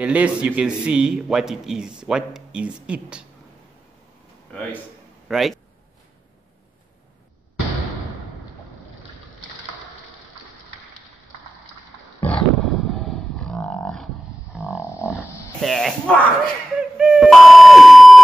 The less you can see what it is. What is it? Rice. Right?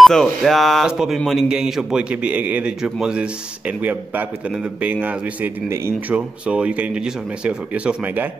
So, uh, what's popping morning gang? It's your boy KB, aka the Drip Moses, and we are back with another banger as we said in the intro. So, you can introduce yourself, yourself, my guy.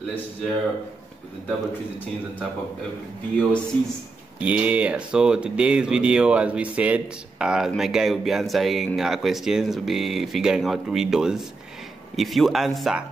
Let's share with the double teams on top of every VOCs. Yeah, so today's video, as we said, uh, my guy will be answering uh, questions, will be figuring out riddles. If you answer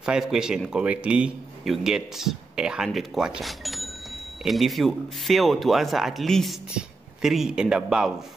five questions correctly, you get a hundred kwacha. And if you fail to answer at least three and above,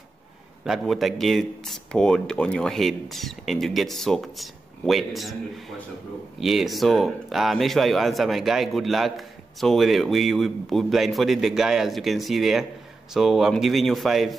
that water gets poured on your head and you get soaked wet. 100. Yeah, so uh, make sure you answer my guy. Good luck. So we, we, we, blindfolded the guy as you can see there. So I'm giving you five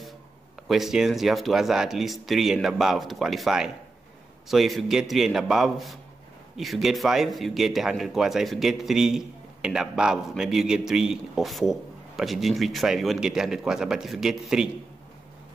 questions. You have to answer at least three and above to qualify. So if you get three and above, if you get five, you get a hundred kwacha. If you get three and above, maybe you get three or four, but you didn't reach five, you won't get a hundred kwacha. But if you get three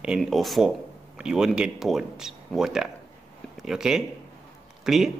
and or four, you won't get poured water. Okay? Clear?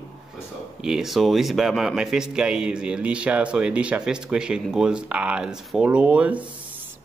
Yeah, so this my, my, my first guy is Elisha. So Elisha, first question goes as follows.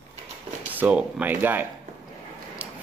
So my guy,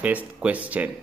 first question.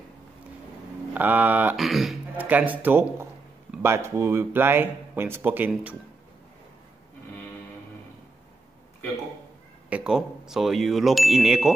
Uh, can't talk, but will reply when spoken to. Echo. Echo. So you lock in echo.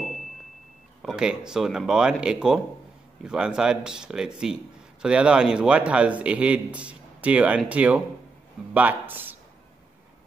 Okay, so number one, echo. You've answered. Let's see. So the other one is what has a head, tail, and tail, but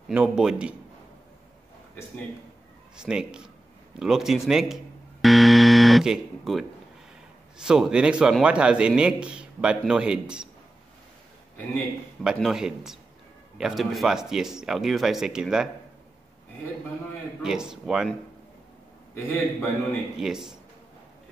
no body. A snake. Snake. Locked in snake? Okay, good. So the next one, what has a neck but no head? A neck. But no head. You have to be head. fast, yes. I'll give you five seconds, huh? A head by no head, bro. Yes. One, A head but no neck. yes.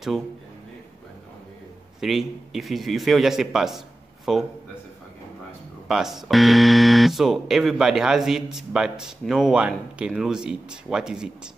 Two, A neck by no head. Three. If you, if you fail, just say pass. Four, That's a fucking rice, bro. pass. Okay. So everybody has it, but no one can lose it. What is it?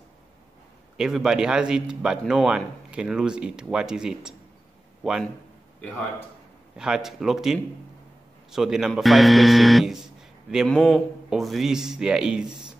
Everybody has it, but no one can lose it. What is it? One, A heart. heart locked in. So the number five question is the more of this there is.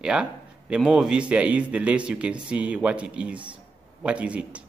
Yeah? The more of this there is, the less you can see what it is. What is it?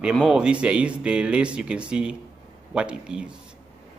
The more of this there is, the less you can see what it is.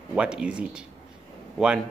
What is it? One,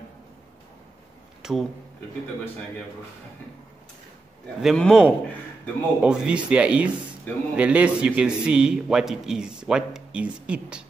two. Repeat the question again, bro. The more the more of this there is, The more the less you can there is. see what it is. What is it?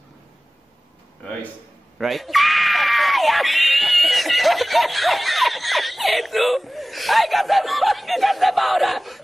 rice. Right?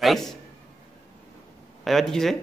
Rice? Uh, What did you say?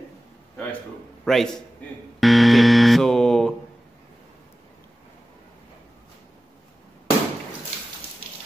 Rice, bro. Rice. Okay, so.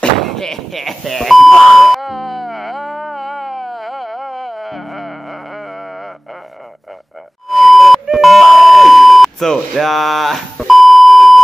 so, uh,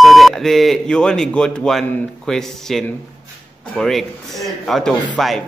so the, the you only got one question correct out of five.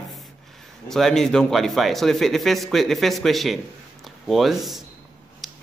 So that means don't qualify. So the, the first the first question was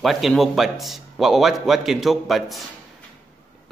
what can walk but what what, what can talk but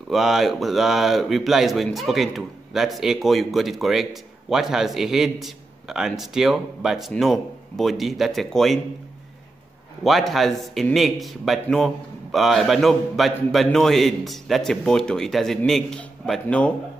uh, uh, replies when spoken to. That's echo. You got it correct. What has a head and tail but no body? That's a coin. What has a neck but no uh, but no but but no head? That's a bottle. It has a neck but no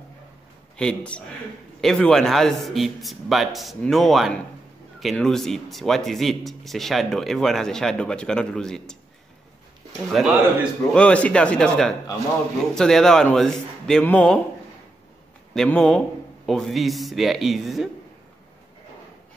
head. Everyone has it, but no one can lose it. What is it? It's a shadow. Everyone has a shadow, but you cannot lose it. I'm out of this, bro. Wait, wait, sit down, sit down, sit down. I'm out, bro. So the other one was the more, the more of this there is.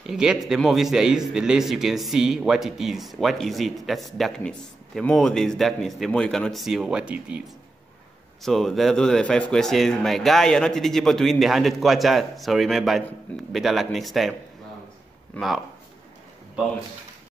You get the more of this there is, the less you can see what it is. What is it? That's darkness. The more there is darkness, the more you cannot see what it is. So th- those are the five questions. My guy, you're not eligible to win the hundred kwacha. Sorry, my bad. Better luck next time. Now. Bounce.